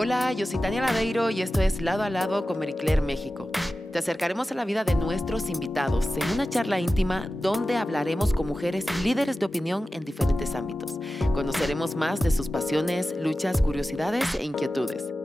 Hola, yo soy Tania Ladeiro y esto es Lado a Lado con Marie México. Te acercaremos a la vida de nuestros invitados en una charla íntima donde hablaremos con mujeres líderes de opinión en diferentes ámbitos. Conoceremos más de sus pasiones, luchas, curiosidades e inquietudes.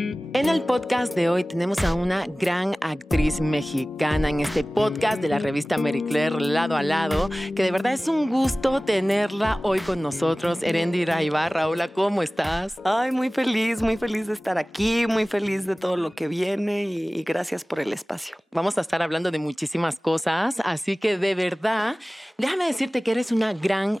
En el podcast de hoy tenemos a una gran actriz mexicana en este podcast de la revista Mary Claire Lado a Lado, que de verdad es un gusto tenerla hoy con nosotros. Erendira Ibarra, hola, ¿cómo estás? Ay, muy feliz, muy feliz de estar aquí, muy feliz de todo lo que viene y, y gracias por el espacio. Vamos a estar hablando de muchísimas cosas, así que de verdad, déjame decirte que eres una gran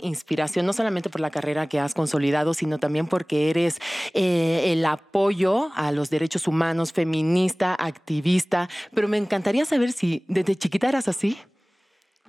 inspiración, no solamente por la carrera que has consolidado, sino también porque eres eh, el apoyo a los derechos humanos, feminista, activista, pero me encantaría saber si desde chiquita eras así.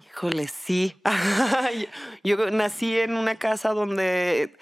Híjole, sí. Yo nací en una casa donde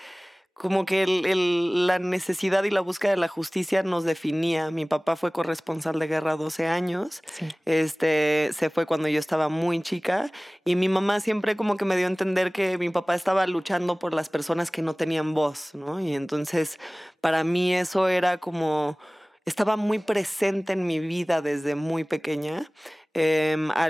como que la necesidad y la búsqueda de la justicia nos definía. Mi papá fue corresponsal de guerra 12 años. Este, se fue cuando yo estaba muy chica y mi mamá siempre como que me dio a entender que mi papá estaba luchando por las personas que no tenían voz, ¿no? Y entonces para mí eso era como estaba muy presente en mi vida desde muy pequeña. Em, a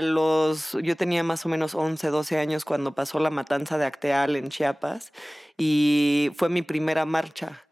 los, yo tenía más o menos 11, 12 años cuando pasó la matanza de Acteal en Chiapas y fue mi primera marcha.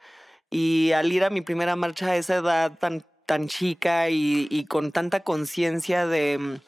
Y al ir a mi primera marcha a esa edad tan, tan chica y, y con tanta conciencia de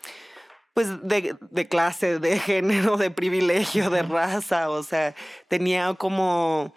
pues de, de, clase, de género, de privilegio, de raza, o sea, tenía como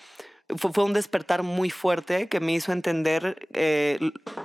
fue, un despertar muy fuerte que me hizo entender eh,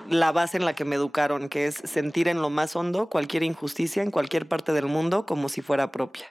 la base en la que me educaron, que es sentir en lo más hondo cualquier injusticia en cualquier parte del mundo como si fuera propia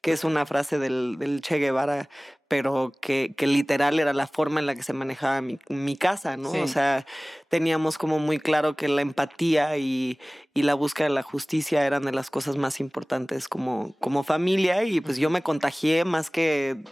que es una frase del, Che Guevara, pero que, literal era la forma en la que se manejaba mi, casa, ¿no? O sea, teníamos como muy claro que la empatía y, y, la búsqueda de la justicia eran de las cosas más importantes como, como familia y pues yo me contagié más que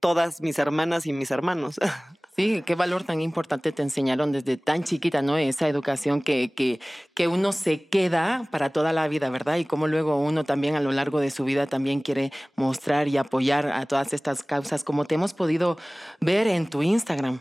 todas mis hermanas y mis hermanos. Sí, qué valor tan importante te enseñaron desde tan chiquita, ¿no? Esa educación que, que, que uno se queda para toda la vida, ¿verdad? Y cómo luego uno también a lo largo de su vida también quiere mostrar y apoyar a todas estas causas, como te hemos podido ver en tu Instagram.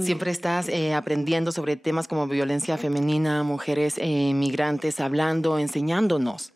Siempre estás eh, aprendiendo sobre temas como violencia femenina, mujeres eh, migrantes, hablando, enseñándonos.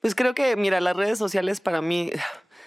Pues creo que, mira, las redes sociales para mí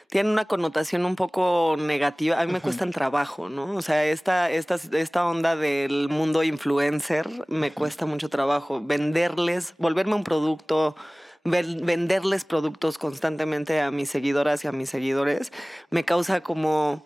tienen una connotación un poco negativa. A mí me cuestan trabajo, ¿no? O sea, esta, esta, esta onda del mundo influencer me cuesta mucho trabajo. Venderles, volverme un producto, venderles productos constantemente a mis seguidoras y a mis seguidores, me causa como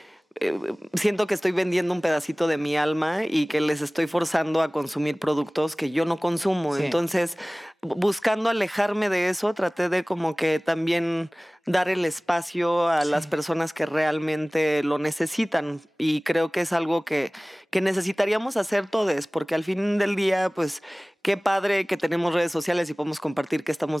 eh, siento que estoy vendiendo un pedacito de mi alma y que les estoy forzando a consumir productos que yo no consumo. Entonces, buscando alejarme de eso, traté de como que también dar el espacio a las personas que realmente lo necesitan. Y creo que es algo que, que necesitaríamos hacer todos, porque al fin del día, pues qué padre que tenemos redes sociales y podemos compartir que estamos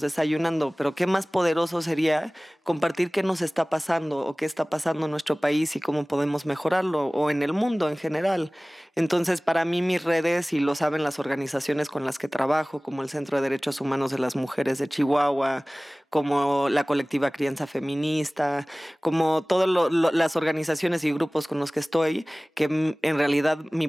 desayunando, pero qué más poderoso sería compartir qué nos está pasando o qué está pasando en nuestro país y cómo podemos mejorarlo o en el mundo en general. Entonces, para mí mis redes, y lo saben las organizaciones con las que trabajo, como el Centro de Derechos Humanos de las Mujeres de Chihuahua, como la colectiva Crianza Feminista, como todas las organizaciones y grupos con los que estoy, que en realidad mi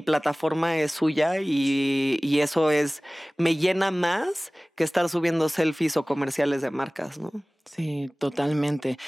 plataforma es suya y, eso es, me llena más que estar subiendo selfies o comerciales de marcas, ¿no? Sí, totalmente.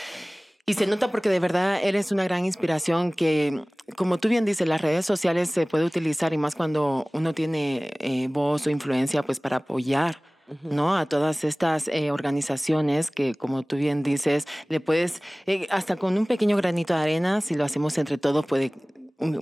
Y se nota porque de verdad eres una gran inspiración que, como tú bien dices, las redes sociales se puede utilizar y más cuando uno tiene eh, voz o influencia, pues para apoyar ¿no? A todas estas eh, organizaciones que, como tú bien dices, le puedes, eh, hasta con un pequeño granito de arena, si lo hacemos entre todos, puede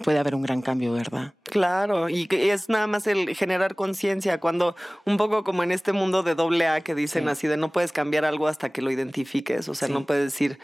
puede haber un gran cambio, ¿verdad? Claro, y es nada más el generar conciencia, cuando un poco como en este mundo de doble A que dicen así de no puedes cambiar algo hasta que lo identifiques, o sea, no puedes decir,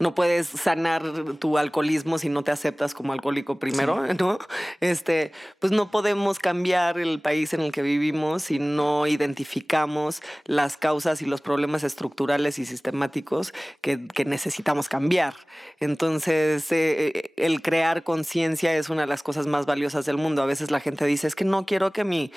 no puedes sanar tu alcoholismo si no te aceptas como alcohólico primero, ¿no? Este, pues no podemos cambiar el país en el que vivimos si no identificamos las causas y los problemas estructurales y sistemáticos que, necesitamos cambiar. Entonces, eh, eh, el crear conciencia es una de las cosas más valiosas del mundo. A veces la gente dice, es que no quiero que mi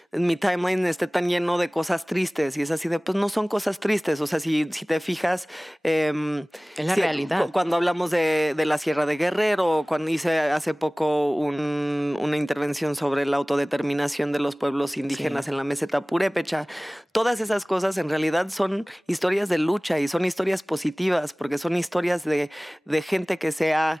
mi timeline esté tan lleno de cosas tristes y es así de, pues no son cosas tristes, o sea, si, si te fijas... Eh, es la realidad. Cuando hablamos de, de, la Sierra de Guerrero, cuando hice hace poco un, una intervención sobre la autodeterminación de los pueblos indígenas sí. en la meseta purépecha, todas esas cosas en realidad son historias de lucha y son historias positivas, porque son historias de, de gente que se ha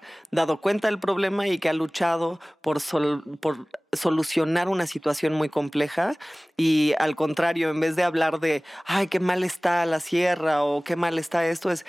dado cuenta del problema y que ha luchado por, sol, por solucionar una situación muy compleja y al contrario, en vez de hablar de, ay, qué mal está la sierra o qué mal está esto, es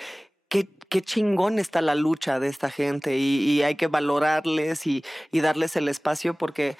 qué, qué chingón está la lucha de esta gente y, hay que valorarles y, y darles el espacio porque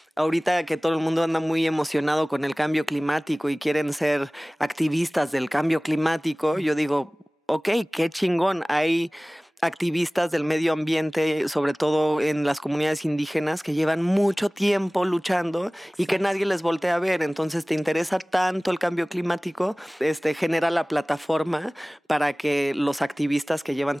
ahorita que todo el mundo anda muy emocionado con el cambio climático y quieren ser activistas del cambio climático, yo digo, ok, qué chingón, hay activistas del medio ambiente, sobre todo en las comunidades indígenas, que llevan mucho tiempo luchando y que nadie les voltea a ver. Entonces, te interesa tanto el cambio climático, este, genera la plataforma para que los activistas que llevan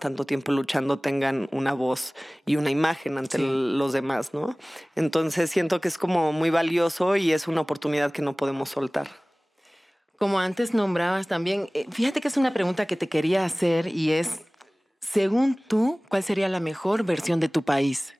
tanto tiempo luchando tengan una voz y una imagen ante sí. los demás, ¿no? Entonces, siento que es como muy valioso y es una oportunidad que no podemos soltar. Como antes nombrabas también, eh, fíjate que es una pregunta que te quería hacer y es, según tú, ¿cuál sería la mejor versión de tu país?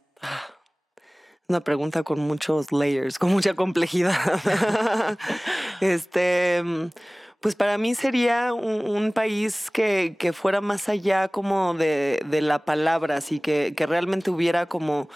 Una pregunta con muchos layers, con mucha complejidad. este, pues para mí sería un, un país que, que, fuera más allá como de, de la palabra, así que, que realmente hubiera como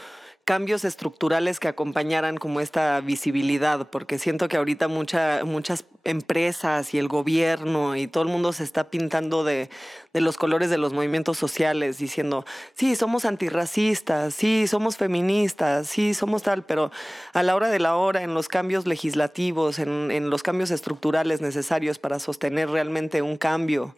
cambios estructurales que acompañaran como esta visibilidad, porque siento que ahorita mucha, muchas empresas y el gobierno y todo el mundo se está pintando de, de los colores de los movimientos sociales, diciendo, sí, somos antirracistas, sí, somos feministas, sí, somos tal, pero a la hora de la hora, en los cambios legislativos, en, en los cambios estructurales necesarios para sostener realmente un cambio.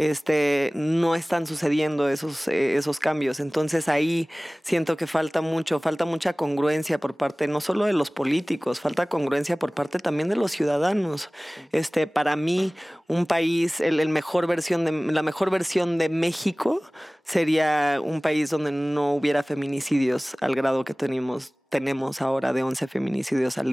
Este, no están sucediendo esos, eh, esos cambios. Entonces ahí siento que falta mucho, falta mucha congruencia por parte no solo de los políticos, falta congruencia por parte también de los ciudadanos. Este, para mí, un país, el, mejor versión de, la mejor versión de México sería un país donde no hubiera feminicidios al grado que tenemos tenemos ahora de 11 feminicidios al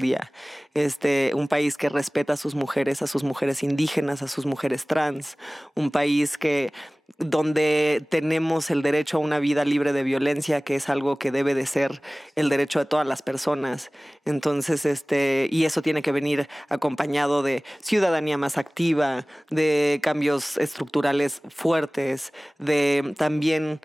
día. Este, un país que respeta a sus mujeres, a sus mujeres indígenas, a sus mujeres trans. Un país que donde tenemos el derecho a una vida libre de violencia, que es algo que debe de ser el derecho de todas las personas. Entonces, este, y eso tiene que venir acompañado de ciudadanía más activa, de cambios estructurales fuertes, de también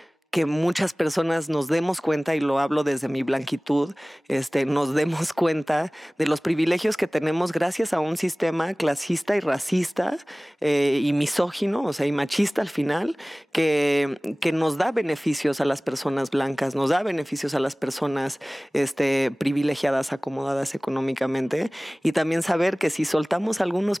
que muchas personas nos demos cuenta, y lo hablo desde mi blanquitud, este, nos demos cuenta de los privilegios que tenemos gracias a un sistema clasista y racista eh, y misógino, o sea, y machista al final, que, que nos da beneficios a las personas blancas, nos da beneficios a las personas este, privilegiadas, acomodadas económicamente, y también saber que si soltamos algunos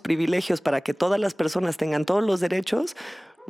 privilegios para que todas las personas tengan todos los derechos,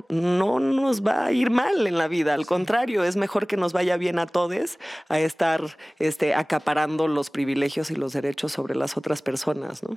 no nos va a ir mal en la vida. Al contrario, es mejor que nos vaya bien a todos a estar este, acaparando los privilegios y los derechos sobre las otras personas, ¿no?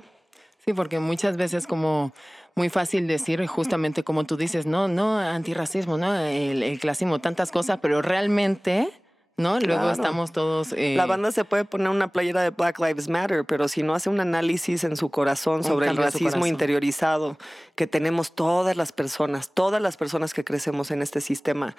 Sí, porque muchas veces como muy fácil decir justamente como tú dices, no, no, antirracismo, no, el, el clasismo, tantas cosas, pero realmente ¿no? Luego claro. estamos todos... Eh... La banda se puede poner una playera de Black Lives Matter, pero si no hace un análisis en su corazón sobre el racismo interiorizado que tenemos todas las personas, todas las personas que crecemos en este sistema,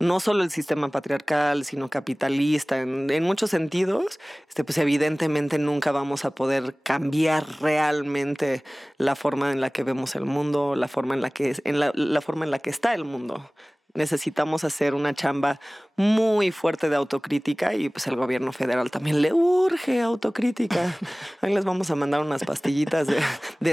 no solo el sistema patriarcal, sino capitalista, en, en, muchos sentidos, este, pues evidentemente nunca vamos a poder cambiar realmente la forma en la que vemos el mundo, la forma en la que, en la, la forma en la que está el mundo necesitamos hacer una chamba muy fuerte de autocrítica y pues el gobierno federal también le urge autocrítica. Ahí les vamos a mandar unas pastillitas de, de,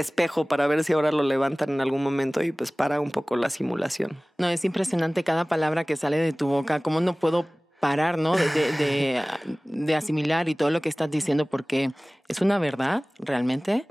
espejo para ver si ahora lo levantan en algún momento y pues para un poco la simulación. No, es impresionante cada palabra que sale de tu boca, cómo no puedo parar, ¿no? De, de, de, de asimilar y todo lo que estás diciendo porque es una verdad realmente.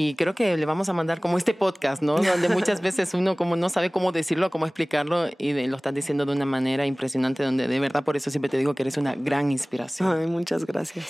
Y creo que le vamos a mandar como este podcast, ¿no? Donde muchas veces uno como no sabe cómo decirlo, cómo explicarlo y de, lo estás diciendo de una manera impresionante, donde de verdad por eso siempre te digo que eres una gran inspiración. Ay, muchas gracias.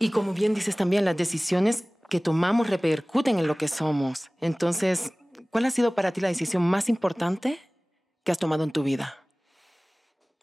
Y como bien dices también, las decisiones que tomamos repercuten en lo que somos. Entonces, ¿cuál ha sido para ti la decisión más importante que has tomado en tu vida?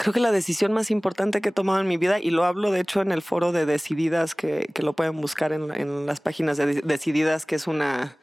Creo que la decisión más importante que he tomado en mi vida, y lo hablo de hecho en el foro de Decididas, que, que lo pueden buscar en, en, las páginas de Decididas, que es una,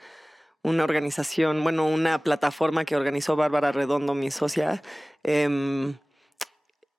una organización, bueno, una plataforma que organizó Bárbara Redondo, mi socia, eh,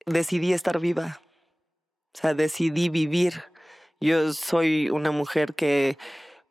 decidí estar viva. O sea, decidí vivir. Yo soy una mujer que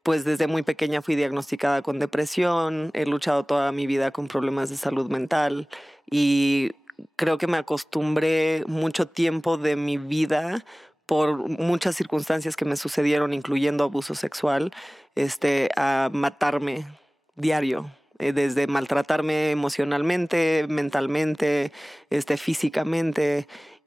pues desde muy pequeña fui diagnosticada con depresión, he luchado toda mi vida con problemas de salud mental y creo que me acostumbré mucho tiempo de mi vida por muchas circunstancias que me sucedieron, incluyendo abuso sexual, este, a matarme diario, eh, desde maltratarme emocionalmente, mentalmente, este, físicamente.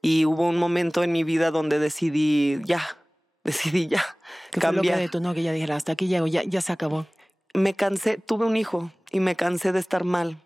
Y hubo un momento en mi vida donde decidí ya, decidí ya ¿Qué cambiar. Fue lo que que ya dijera, hasta aquí llego, ya, ya se acabó. Me cansé, tuve un hijo y me cansé de estar mal.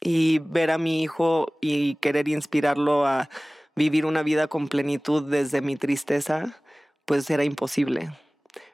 Y ver a mi hijo y querer inspirarlo a vivir una vida con plenitud desde mi tristeza, pues era imposible.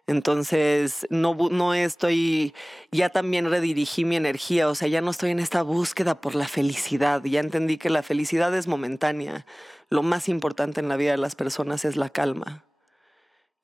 Entonces, no, no estoy, ya también redirigí mi energía, o sea, ya no estoy en esta búsqueda por la felicidad, ya entendí que la felicidad es momentánea. Lo más importante en la vida de las personas es la calma.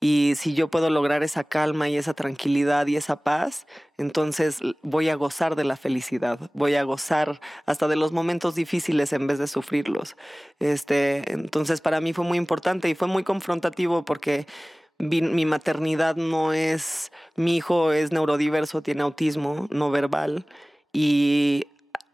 Y si yo puedo lograr esa calma y esa tranquilidad y esa paz, entonces voy a gozar de la felicidad, voy a gozar hasta de los momentos difíciles en vez de sufrirlos. Este, entonces para mí fue muy importante y fue muy confrontativo porque mi maternidad no es, mi hijo es neurodiverso, tiene autismo no verbal y,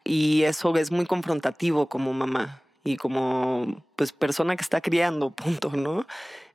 y eso es muy confrontativo como mamá y como pues persona que está criando, punto, ¿no?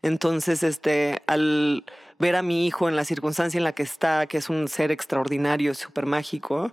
Entonces, este, al ver a mi hijo en la circunstancia en la que está, que es un ser extraordinario, súper mágico,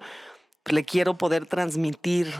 pues, le quiero poder transmitir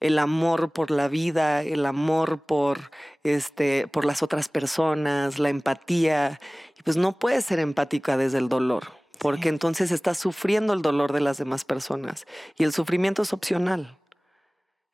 el amor por la vida, el amor por, este, por las otras personas, la empatía. Y pues no puedes ser empática desde el dolor, porque entonces estás sufriendo el dolor de las demás personas y el sufrimiento es opcional.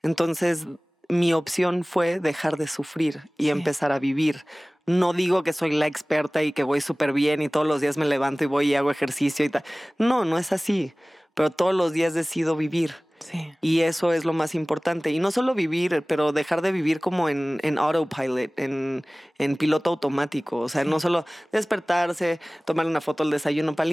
Entonces, mi opción fue dejar de sufrir y empezar a vivir. No digo que soy la experta y que voy súper bien y todos los días me levanto y voy y hago ejercicio y tal. No, no es así. Pero todos los días decido vivir. Sí. Y eso es lo más importante. Y no solo vivir, pero dejar de vivir como en, en autopilot, en, en, piloto automático. O sea, no solo despertarse, tomar una foto del desayuno para el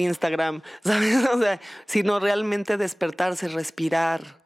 Instagram, ¿sabes? O sea, sino realmente despertarse, respirar,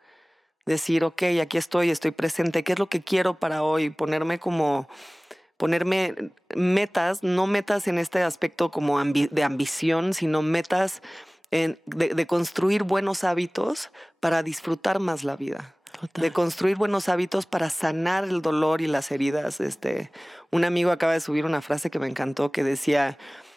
decir, ok, aquí estoy, estoy presente, ¿qué es lo que quiero para hoy? Ponerme como, ponerme metas, no metas en este aspecto como de ambición, sino metas en, de, construir buenos hábitos para disfrutar más la vida. De construir buenos hábitos para sanar el dolor y las heridas. Este, un amigo acaba de subir una frase que me encantó que decía,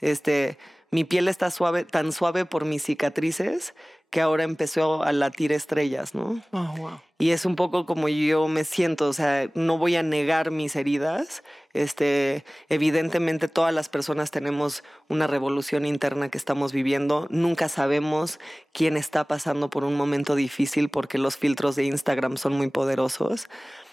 este, mi piel está suave, tan suave por mis cicatrices que ahora empezó a latir estrellas, ¿no? Oh, y es un poco como yo me siento, o sea, no voy a negar mis heridas. Este, evidentemente todas las personas tenemos una revolución interna que estamos viviendo. Nunca sabemos quién está pasando por un momento difícil porque los filtros de Instagram son muy poderosos.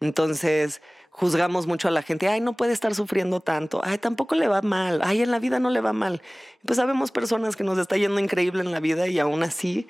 Entonces, juzgamos mucho a la gente, ay, no puede estar sufriendo tanto, ay, tampoco le va mal, ay, en la vida no le va mal. Pues sabemos personas que nos está yendo increíble en la vida y aún así...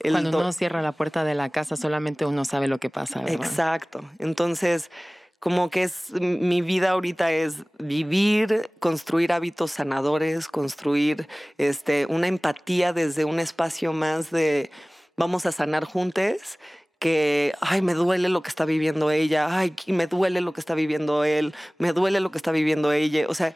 El Cuando uno cierra la puerta de la casa, solamente uno sabe lo que pasa. Exacto. Entonces, como que es mi vida ahorita es vivir, construir hábitos sanadores, construir este, una empatía desde un espacio más de vamos a sanar juntos que, ay, me duele lo que está viviendo ella, ay, me duele lo que está viviendo él, me duele lo que está viviendo ella. O sea,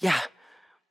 ya,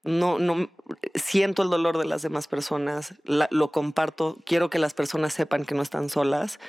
no, no, siento el dolor de las demás personas, lo comparto, quiero que las personas sepan que no están solas,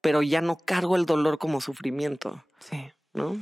pero ya no cargo el dolor como sufrimiento. Sí. ¿No?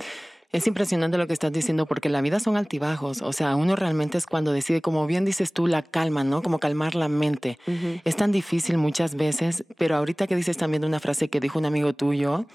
Es impresionante lo que estás diciendo porque la vida son altibajos. O sea, uno realmente es cuando decide, como bien dices tú, la calma, ¿no? Como calmar la mente. Es tan difícil muchas veces, pero ahorita que dices también una frase que dijo un amigo tuyo,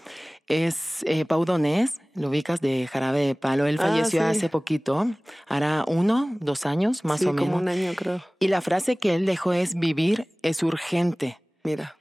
es eh, Pau Donés, lo ubicas de Jarabe de Palo. Él ah, falleció hace poquito, hará uno, dos años más o menos. Como un año, creo. Y la frase que él dejó es: vivir es urgente. Mira.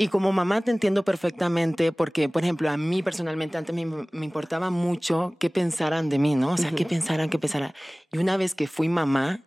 Y como mamá te entiendo perfectamente porque, por ejemplo, a mí personalmente antes me, me importaba mucho qué pensaran de mí, ¿no? O sea, qué pensaran, qué pensaran. Y una vez que fui mamá,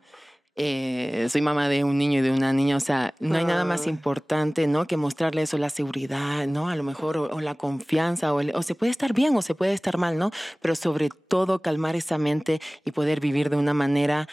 eh, soy mamá de un niño y de una niña, o sea, no hay nada más Ah. importante, ¿no? Que mostrarle eso, la seguridad, ¿no? A lo mejor, o, o la confianza, o, el- o se puede estar bien o se puede estar mal, ¿no? Pero sobre todo calmar esa mente y poder vivir de una manera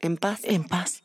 En paz, en paz.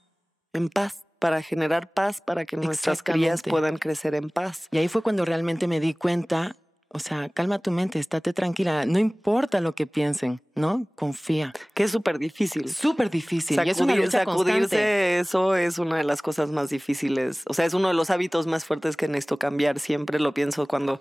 en paz, para generar paz, para que nuestras crías puedan crecer en paz. Y ahí fue cuando realmente me di cuenta, o sea, calma tu mente, estate tranquila, no importa lo que piensen, ¿no? Confía. Que es súper difícil. Súper difícil. y es una Sacudir- lucha sacudirse constante. eso es una de las cosas más difíciles. O sea, es uno de los hábitos más fuertes que necesito cambiar. Siempre lo pienso cuando,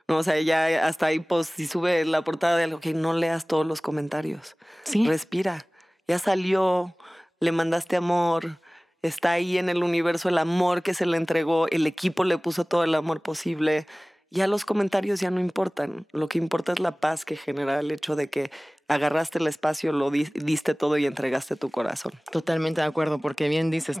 no, o sea, ya hasta ahí, pues, si sube la portada de algo que no leas todos los comentarios. Sí. Respira. Ya salió, le mandaste amor, está ahí en el universo el amor que se le entregó, el equipo le puso todo el amor posible. Ya los comentarios ya no importan. Lo que importa es la paz que genera el hecho de que agarraste el espacio, lo di- diste todo y entregaste tu corazón. Totalmente de acuerdo, porque bien dices,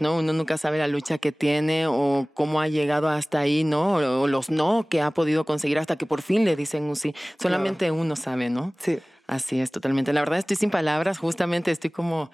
¿no? Uno nunca sabe la lucha que tiene o cómo ha llegado hasta ahí, ¿no? O los no que ha podido conseguir hasta que por fin le dicen un sí. Solamente uno sabe, ¿no? Sí. Así es, totalmente. La verdad estoy sin palabras, justamente estoy como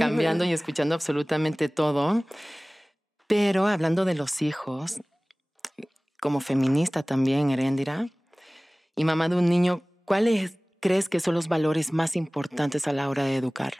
cambiando y escuchando absolutamente todo. Pero hablando de los hijos, como feminista también, Eréndira, y mamá de un niño, ¿cuáles crees que son los valores más importantes a la hora de educar?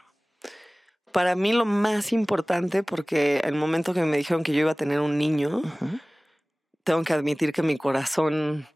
Para mí lo más importante, porque el momento que me dijeron que yo iba a tener un niño, tengo que admitir que mi corazón,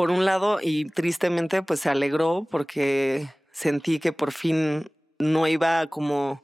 por un lado, y tristemente, pues se alegró porque sentí que por fin no iba como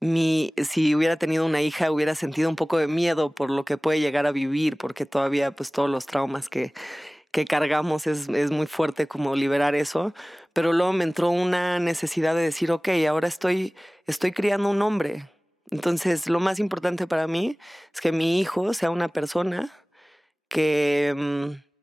mi, si hubiera tenido una hija, hubiera sentido un poco de miedo por lo que puede llegar a vivir, porque todavía pues todos los traumas que, que cargamos es, es muy fuerte como liberar eso. Pero luego me entró una necesidad de decir, ok, ahora estoy, estoy criando un hombre. Entonces, lo más importante para mí es que mi hijo sea una persona que, mm,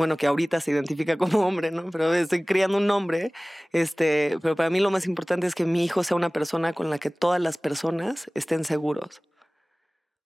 bueno, que ahorita se identifica como hombre, ¿no? Pero estoy criando un hombre, este, pero para mí lo más importante es que mi hijo sea una persona con la que todas las personas estén seguros.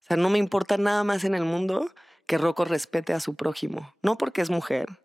O sea, no me importa nada más en el mundo que Rocco respete a su prójimo, no porque es mujer,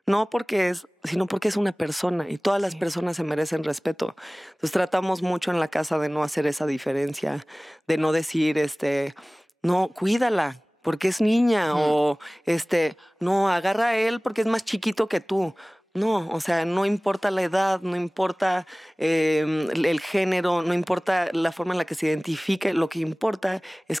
no porque es, sino porque es una persona y todas las Sí. personas se merecen respeto. Entonces tratamos mucho en la casa de no hacer esa diferencia, de no decir, este, no, cuídala porque es niña o este, no, agarra a él porque es más chiquito que tú. No, o sea, no importa la edad, no importa eh, el el género, no importa la forma en la que se identifique, lo que importa es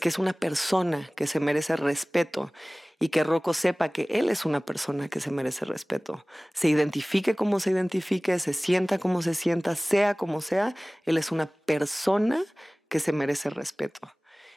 que es una persona que se merece respeto y que Rocco sepa que él es una persona que se merece respeto. Se identifique como se identifique, se sienta como se sienta, sea como sea, él es una persona que se merece respeto.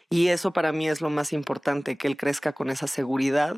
Y eso para mí es lo más importante, que él crezca con esa seguridad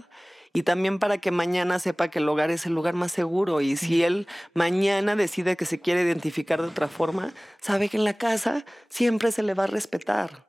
y también para que mañana sepa que el hogar es el lugar más seguro y si él mañana decide que se quiere identificar de otra forma, sabe que en la casa siempre se le va a respetar,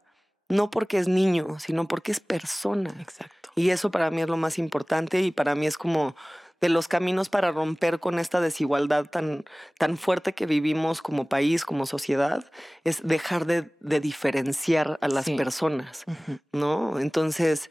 no porque es niño, sino porque es persona. Exacto. Y eso para mí es lo más importante y para mí es como de los caminos para romper con esta desigualdad tan, tan fuerte que vivimos como país, como sociedad, es dejar de, de diferenciar a las Sí. personas. ¿no? Entonces,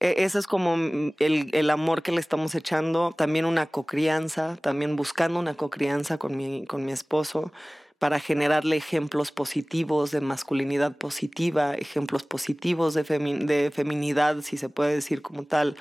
e- ese es como mm, el, el amor que le estamos echando, también una cocrianza, también buscando una cocrianza con mi, con mi esposo para generarle ejemplos positivos de masculinidad positiva, ejemplos positivos de, femi- de feminidad, si se puede decir como tal,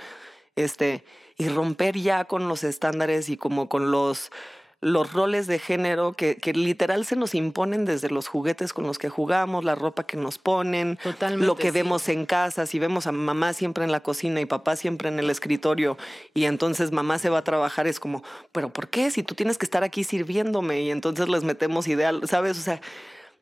este, y romper ya con los estándares y como con los, los roles de género que, que literal se nos imponen desde los juguetes con los que jugamos, la ropa que nos ponen, Totalmente. lo que sí. vemos en casa, si vemos a mamá siempre en la cocina y papá siempre en el escritorio y entonces mamá se va a trabajar, es como, pero ¿por qué? Si tú tienes que estar aquí sirviéndome y entonces les metemos ideal, ¿sabes? O sea,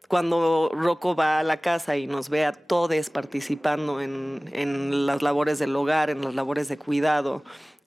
cuando Rocco va a la casa y nos ve a todos participando en, en las labores del hogar, en las labores de cuidado,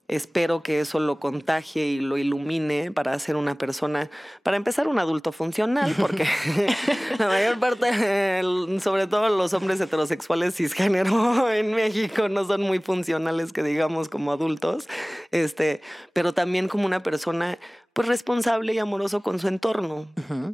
espero que eso lo contagie y lo ilumine para ser una persona, para empezar un adulto funcional, porque la mayor parte, el- sobre todo los hombres heterosexuales cisgénero en México no son muy funcionales que digamos como adultos, este, pero también como una persona pues responsable y amoroso con su entorno,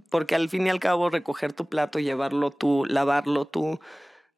porque al fin y al cabo recoger tu plato, llevarlo tú, lavarlo tú,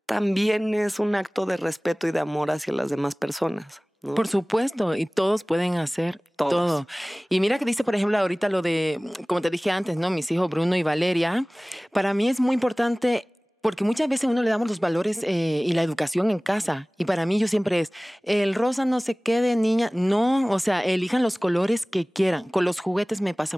también es un acto de respeto y de amor hacia las demás personas. ¿No? Por supuesto, y todos pueden hacer Todos. todo. Y mira que dice, por ejemplo, ahorita lo de, como te dije antes, ¿no? Mis hijos Bruno y Valeria. Para mí es muy importante porque muchas veces uno le damos los valores eh, y la educación en casa. Y para mí yo siempre es, el rosa no se quede, niña. No, o sea, elijan los colores que quieran. Con los juguetes me pasa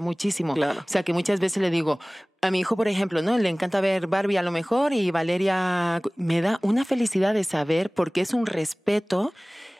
muchísimo. Claro. O sea, que muchas veces le digo, a mi hijo, por ejemplo, ¿no? Le encanta ver Barbie a lo mejor y Valeria me da una felicidad de saber porque es un respeto.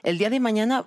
El día de mañana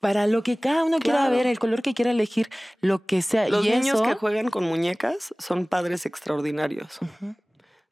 para lo que cada uno quiera ver, el color que quiera elegir, lo que sea. Los y niños eso, que juegan con muñecas son padres extraordinarios.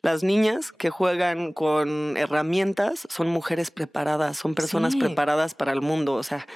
Las niñas que juegan con herramientas son mujeres preparadas, son personas Sí. preparadas para el mundo. O sea,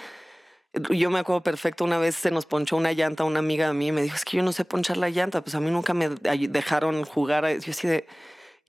yo me acuerdo perfecto, una vez se nos ponchó una llanta, una amiga de mí y me dijo, es que yo no sé ponchar la llanta, pues a mí nunca me dejaron jugar. Yo así de,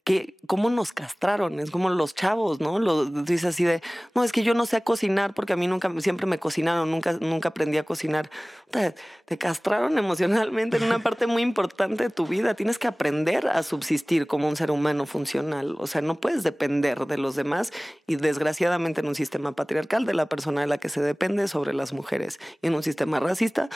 que cómo nos castraron, es como los chavos, ¿no? Lo dice así de, no, es que yo no sé cocinar porque a mí nunca, siempre me cocinaron, nunca, nunca aprendí a cocinar. Te, te castraron emocionalmente en una parte muy importante de tu vida. Tienes que aprender a subsistir como un ser humano funcional. O sea, no puedes depender de los demás y desgraciadamente en un sistema patriarcal de la persona de la que se depende sobre las mujeres y en un sistema racista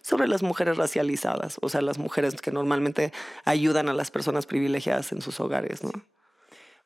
sobre las mujeres racializadas, o sea, las mujeres que normalmente ayudan a las personas privilegiadas en sus hogares, ¿no?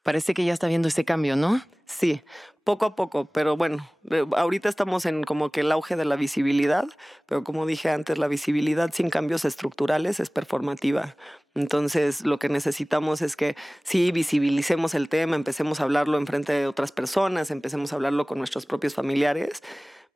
Parece que ya está viendo ese cambio, ¿no? Sí, poco a poco, pero bueno, eh, ahorita estamos en como que el auge de la visibilidad, pero como dije antes, la visibilidad sin cambios estructurales es performativa. Entonces, lo que necesitamos es que sí visibilicemos el tema, empecemos a hablarlo en frente de otras personas, empecemos a hablarlo con nuestros propios familiares,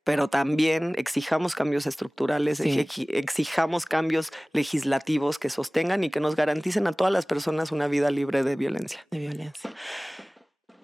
pero también exijamos cambios estructurales, Sí. exi- exijamos cambios legislativos que sostengan y que nos garanticen a todas las personas una vida libre de violencia. de violencia.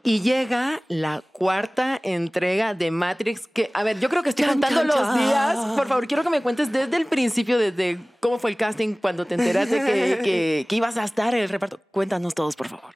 Y llega la cuarta entrega de Matrix, que, a ver, yo creo que estoy Chan, contando chan, los chan. días. Por favor, quiero que me cuentes desde el principio, desde cómo fue el casting, cuando te enteraste que, que, que ibas a estar en el reparto. Cuéntanos todos, por favor.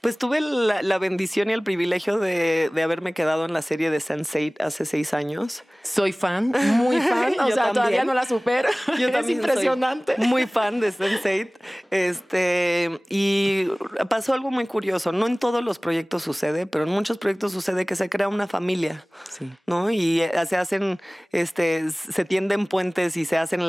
Pues tuve la, la bendición y el privilegio de, de haberme quedado en la serie de Sense8 hace seis años. Soy fan, muy fan. O sea, todavía no la supero. Yo es impresionante. muy fan de Sense8. Este, y pasó algo muy curioso. No en todos los proyectos sucede, pero en muchos proyectos sucede que se crea una familia. Sí. ¿no? Y eh, se hacen, este, se tienden puentes y se hacen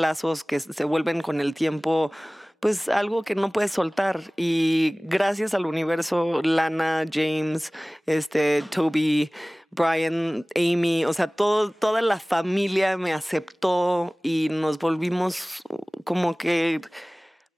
lazos que se vuelven con el tiempo, pues algo que no puedes soltar. Y gracias al universo, Lana, James, este, Toby, Brian, Amy, o sea, todo, toda la familia me aceptó y nos volvimos como que,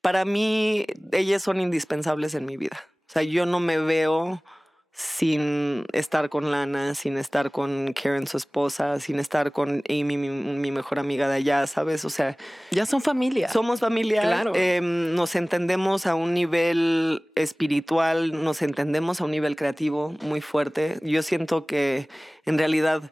para mí, ellas son indispensables en mi vida. O sea, yo no me veo sin estar con Lana, sin estar con Karen, su esposa, sin estar con Amy, mi, mi mejor amiga de allá, ¿sabes? O sea, Ya son familia. somos familia, Claro. em, nos entendemos a un nivel espiritual, nos entendemos a un nivel creativo muy fuerte. Yo siento que en realidad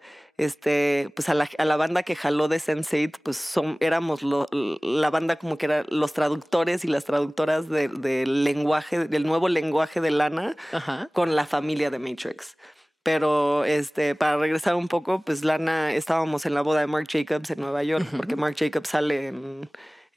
este, pues a la, a la banda que jaló de Sense8, pues son, éramos lo- la banda como que eran los traductores y las traductoras de- del lenguaje, del nuevo lenguaje de Lana Ajá. con la familia de Matrix. Pero este, para regresar un poco, pues Lana, estábamos en la boda de Marc Jacobs en Nueva York, porque Marc Jacobs sale en,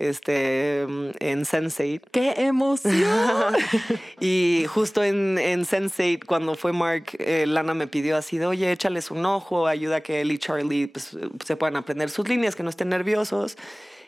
este, en Sense8. ¡Qué emoción! y justo en, en Sense8, cuando fue Mark, eh, Lana me pidió así de, oye, échales un ojo, ayuda a que él y Charlie pues, se puedan aprender sus líneas, que no estén nerviosos.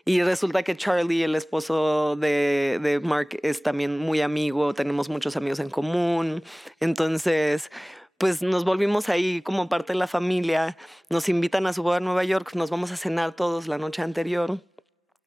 Y resulta que Charlie, el esposo de, de Mark, es también muy amigo, tenemos muchos amigos en común. Entonces, pues nos volvimos ahí como parte de la familia. Nos invitan a su boda a Nueva York, nos vamos a cenar todos la noche anterior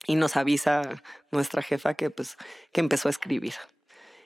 y nos avisa nuestra jefa que pues que empezó a escribir.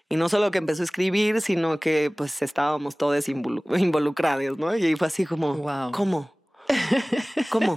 Y no solo que empezó a escribir, sino que pues estábamos todos involu- involucrados, ¿no? Y fue así como, Wow. ¿cómo? ¿Cómo?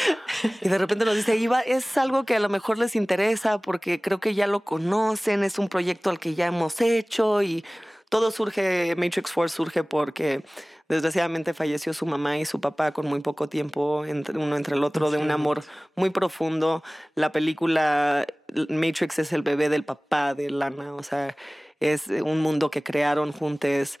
Y de repente nos dice, Iba, es algo que a lo mejor les interesa porque creo que ya lo conocen, es un proyecto al que ya hemos hecho y todo surge, Matrix Force surge porque desgraciadamente falleció su mamá y su papá con muy poco tiempo entre uno entre el otro de un amor muy profundo. La película Matrix es el bebé del papá de Lana, o sea, es un mundo que crearon juntos.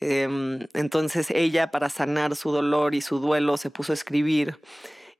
Em, entonces ella, para sanar su dolor y su duelo, se puso a escribir.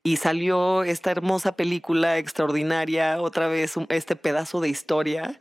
Y salió esta hermosa película extraordinaria, otra vez este pedazo de historia.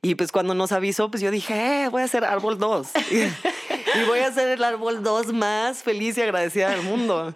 Y pues cuando nos avisó, pues yo dije, eh, voy a hacer Árbol 2. y, voy a hacer el Árbol 2 más feliz y agradecida del mundo.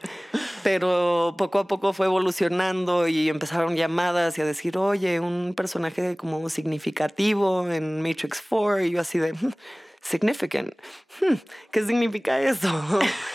Pero poco a poco fue evolucionando y empezaron llamadas y a decir, oye, un personaje como significativo en Matrix 4. Y yo así de, "Mm, significant. Hmm, ¿Qué significa eso?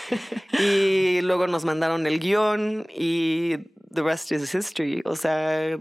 y luego nos mandaron el guion y the rest is history. O sea,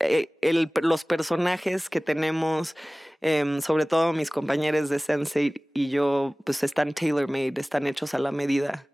eh, los personajes que tenemos, em, sobre todo mis compañeros de Sensei y yo, pues están tailor-made, están hechos a la medida.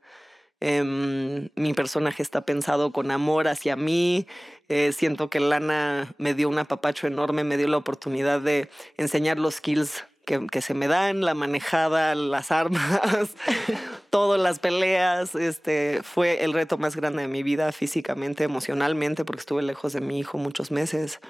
Em, mi personaje está pensado con amor hacia mí. Eh, siento que Lana me dio un apapacho enorme, me dio la oportunidad de enseñar los skills que, que se me dan, la manejada, las armas, todas las peleas. Este fue el reto más grande de mi vida físicamente, emocionalmente, porque estuve lejos de mi hijo muchos meses.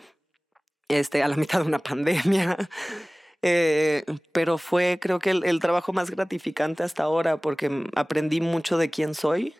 Este, a la mitad de una pandemia. Eh, pero fue creo que el, trabajo más gratificante hasta ahora porque aprendí mucho de quién soy,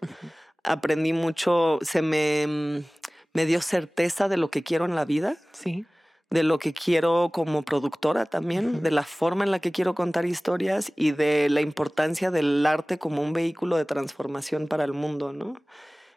aprendí mucho, se me, mm, me dio certeza de lo que quiero en la vida. Sí. De lo que quiero como productora también, de la forma en la que quiero contar historias y de la importancia del arte como un vehículo de transformación para el mundo, ¿no?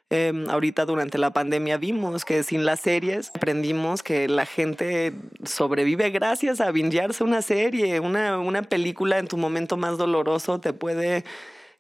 Em, ahorita durante la pandemia vimos que sin las series aprendimos que la gente sobrevive gracias a bingearse una serie, una, una película en tu momento más doloroso te puede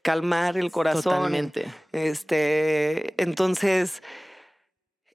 calmar el corazón. Totalmente. Este, entonces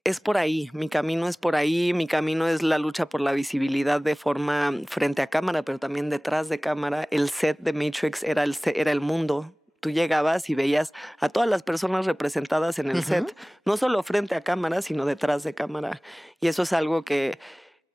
es por ahí, mi camino es por ahí, mi camino es la lucha por la visibilidad de forma frente a cámara, pero también detrás de cámara. El set de Matrix era el, era el mundo, tú llegabas y veías a todas las personas representadas en el set, no solo frente a cámara, sino detrás de cámara. Y eso es algo que,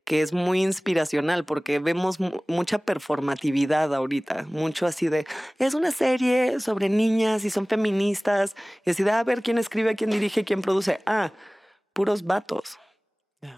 que es muy inspiracional porque vemos mucha performatividad ahorita, mucho así de, es una serie sobre niñas y son feministas, y así de, a ver quién escribe, quién dirige, quién produce. Ah, puros vatos.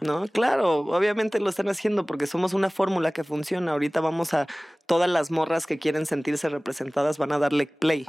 ¿No? Claro, obviamente lo están haciendo porque somos una fórmula que funciona. Ahorita vamos a todas las morras que quieren sentirse representadas van a darle play.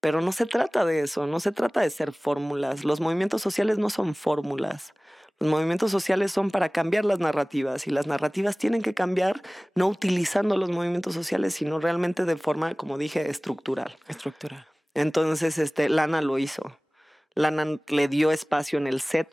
Pero no se trata de eso, no se trata de ser fórmulas. Los movimientos sociales no son fórmulas. Los movimientos sociales son para cambiar las narrativas y las narrativas tienen que cambiar no utilizando los movimientos sociales, sino realmente de forma, como dije, estructural. Estructural. Entonces, este, Lana lo hizo. Lana le dio espacio en el set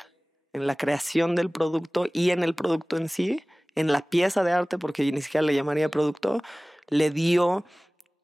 en la creación del producto y en el producto en sí, en la pieza de arte, porque ni siquiera le llamaría producto, le dio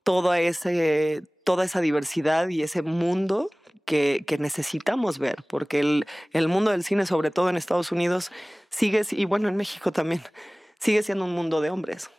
toda, ese, toda esa diversidad y ese mundo que, que, necesitamos ver, porque el, el, mundo del cine, sobre todo en Estados Unidos, sigue, y bueno, en México también, sigue siendo un mundo de hombres.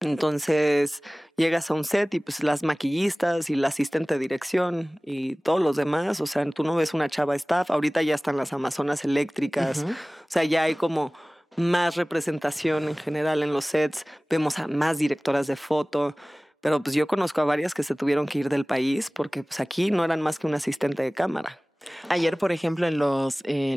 Entonces llegas a un set y pues las maquillistas y la asistente de dirección y todos los demás, o sea, tú no ves una chava staff, ahorita ya están las amazonas eléctricas, o sea, ya hay como más representación en general en los sets, vemos a más directoras de foto, pero pues yo conozco a varias que se tuvieron que ir del país porque pues aquí no eran más que un asistente de cámara. Ayer, por ejemplo, en los eh,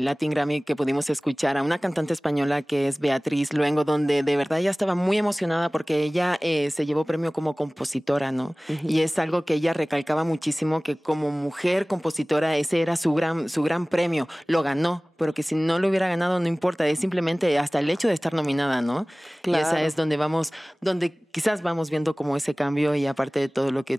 Latin Grammy que pudimos escuchar a una cantante española que es Beatriz Luengo, donde de verdad ella estaba muy emocionada porque ella eh, se llevó premio como compositora, ¿no? Y es algo que ella recalcaba muchísimo, que como mujer compositora ese era su gran, su gran premio. Lo ganó, pero que si no lo hubiera ganado no importa, es simplemente hasta el hecho de estar nominada, ¿no? Y esa es donde vamos, donde quizás vamos viendo como ese cambio y aparte de todo lo que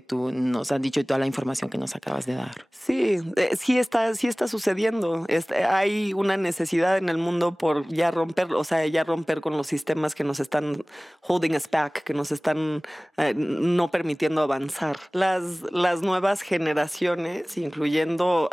tú nos has dicho y toda la información que nos acabas de dar. Sí, eh, sí está, sí está sucediendo. Este, hay una necesidad en el mundo por ya romper, o sea, ya romper con los sistemas que nos están holding us back, que nos están eh, no permitiendo avanzar. Las, las nuevas generaciones, incluyendo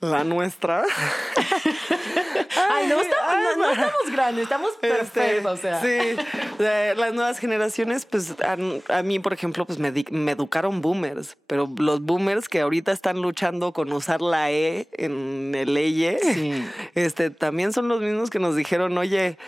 la nuestra. Ay, no estamos, no, estamos grandes, estamos este, perfectos. o sea. Sí, las nuevas generaciones, pues a, mí, por ejemplo, pues me, me, educaron boomers, pero los boomers que ahorita están luchando con usar la E en el EYE, sí. este, también son los mismos que nos dijeron, oye,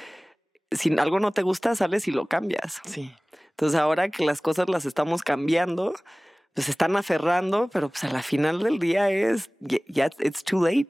si algo no te gusta, sales y lo cambias. Sí. Entonces ahora que las cosas las estamos cambiando, pues están aferrando, pero pues a la final del día es, ya, it's too late.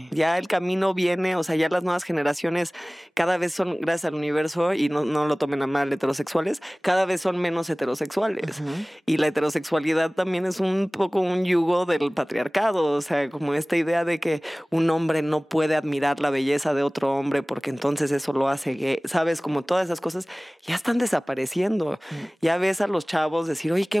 Ya el camino viene, o sea, ya las nuevas generaciones cada vez son, gracias al universo, y no, no lo tomen a mal heterosexuales, cada vez son menos heterosexuales. Y la heterosexualidad también es un poco un yugo del patriarcado, o sea, como esta idea de que un hombre no puede admirar la belleza de otro hombre porque entonces eso lo hace gay, sabes, como todas esas cosas ya están desapareciendo. Ya ves a los chavos decir, oye, qué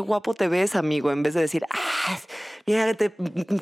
guapo te ves, amigo, en vez de decir, ah, mira, te,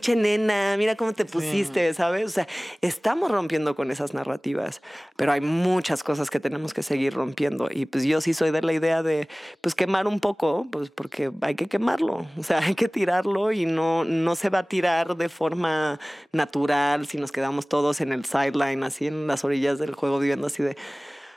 che nena, mira cómo te pusiste, ¿sabes? O sea, estamos rompiendo con esas narrativas, pero hay muchas cosas que tenemos que seguir rompiendo. Y pues yo sí soy de la idea de, pues quemar un poco, pues porque hay que quemarlo, o sea, hay que tirarlo y no, no se va a tirar de forma natural si nos quedamos todos en el sideline, así en las orillas del juego, viviendo así de,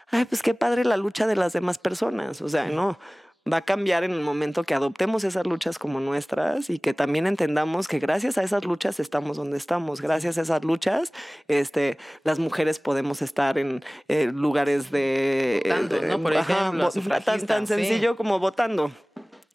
ay, pues qué padre la lucha de las demás personas, o sea, no va a cambiar en el momento que adoptemos esas luchas como nuestras y que también entendamos que gracias a esas luchas estamos donde estamos. Gracias a esas luchas, este, las mujeres podemos estar en eh, lugares de... Votando, ¿no? Por ejemplo, tan, tan sencillo como votando.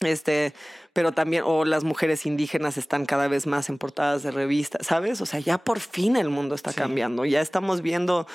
Este, pero también, o las mujeres indígenas están cada vez más en portadas de revistas, ¿sabes? O sea, ya por fin el mundo está cambiando. Ya estamos viendo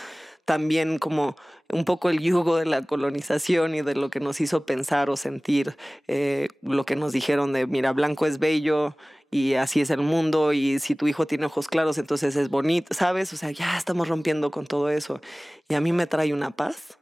también como un poco el yugo de la colonización y de lo que nos hizo pensar o sentir, eh, lo que nos dijeron de, mira, blanco es bello y así es el mundo y si tu hijo tiene ojos claros, entonces es bonito, ¿sabes? O sea, ya estamos rompiendo con todo eso. Y a mí me trae una paz.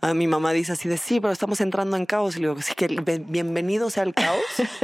A mi mamá dice así de sí, pero estamos entrando en caos. Y le digo, sí, que bienvenido sea el caos,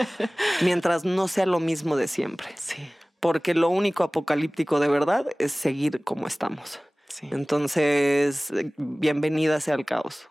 mientras no sea lo mismo de siempre. Sí. Porque lo único apocalíptico de verdad es seguir como estamos. Entonces, bienvenida sea el caos.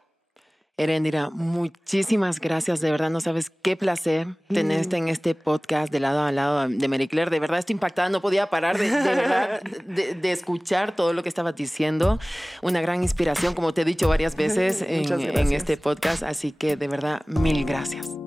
Erendira, muchísimas gracias. De verdad, no sabes qué placer tenerte en este podcast de lado a lado de Mary Claire. De verdad, estoy impactada. No podía parar de, de, escuchar todo lo que estabas diciendo. Una gran inspiración, como te he dicho varias veces en, en este podcast. Así que, de verdad, mil gracias.